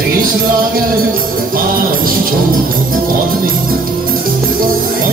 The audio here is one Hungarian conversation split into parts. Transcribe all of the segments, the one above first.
egész világ előtt már is csókot adni.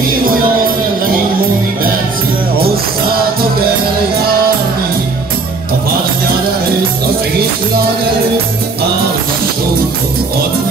Én olyan legény múlik percre, hosszátok eljárni. A párnyád előtt, az világ előtt már is csókot adni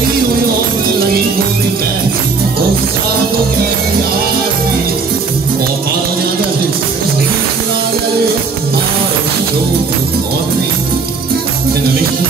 én olyan legény múlik percre,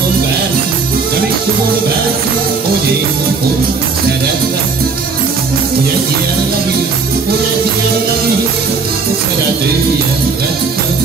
tudom persze, nem is tudom persze, hogy én hogy szeretlek. Hogy egy ilyen legény, hogy egy ilyen legény, szeretője lettem.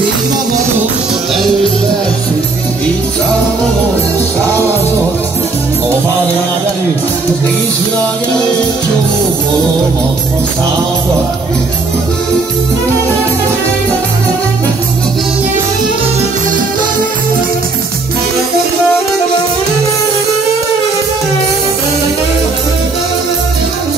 Még magadon előveszünk, így számolom százat. A előtt, az egész világ előtt csókolom a szádat.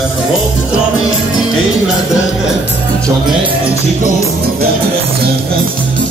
Loptam én életedet, csak egy csikó vele szemben.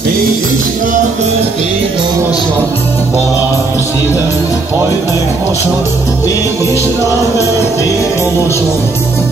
Mégis eltörtént orvosan, balám szívem, haj meg hasad, mégis ráverték omosan,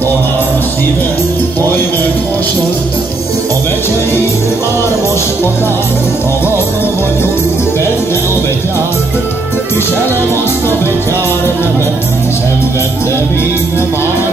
balám szívem, haj meg hasad. A becsei már most matár, a maga vagyok, benne a betyár, viselem azt a betyár nevet, szenvedtem én már.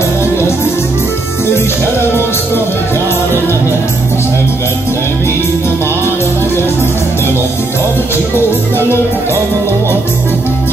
Viselem azt a betyár nevet, szenvedtem én már eleget. De loptam csikót, de loptam lovat,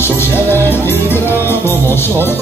sose verték rám a mosot.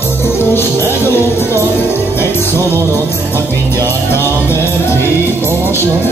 Most megloptam egy szomorat, hát mindjárt ráverték a mosot.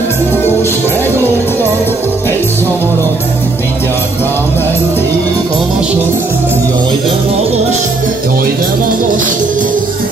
Most megloptam egy szomorat, mindjárt ráverték a mosot. Jaj, de magos, jaj, de magos,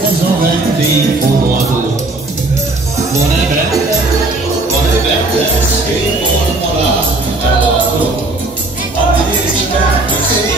ez a vendégfogadó. Van-e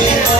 benne,